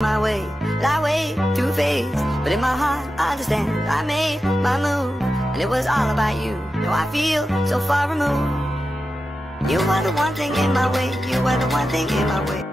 my way, that way, two faced. But in my heart, I understand. I made my move, and it was all about you. Now I feel so far removed. You are the one thing in my way. You are the one thing in my way.